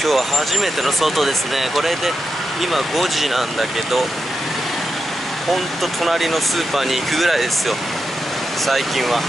今日は初めての外ですね。これで今5時なんだけどほんと隣のスーパーに行くぐらいですよ。最近は。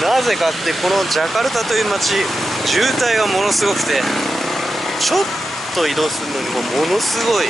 なぜかってこのジャカルタという街渋滞がものすごくてちょっと移動するのにもものすごい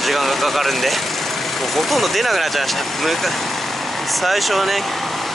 時間がかかるんでもうほとんど出なくなっちゃいました。最初はね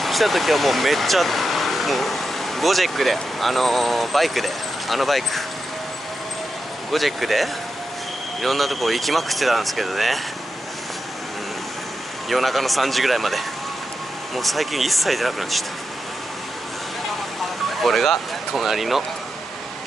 来た時はもうめっちゃもうゴジェックであのー、バイクであのバイク。ゴジェックでいろんなとこ行きまくってたんですけどね、うん、夜中の3時ぐらいまで。もう最近一切出なくなっちゃった。これが隣の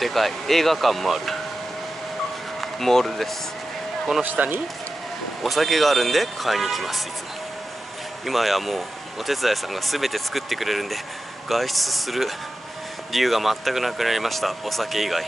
でかい映画館もある。モールです。この下にお酒があるんで買いに行きますいつも。今やもうお手伝いさんが全て作ってくれるんで外出する理由が全くなくなりました。お酒以外。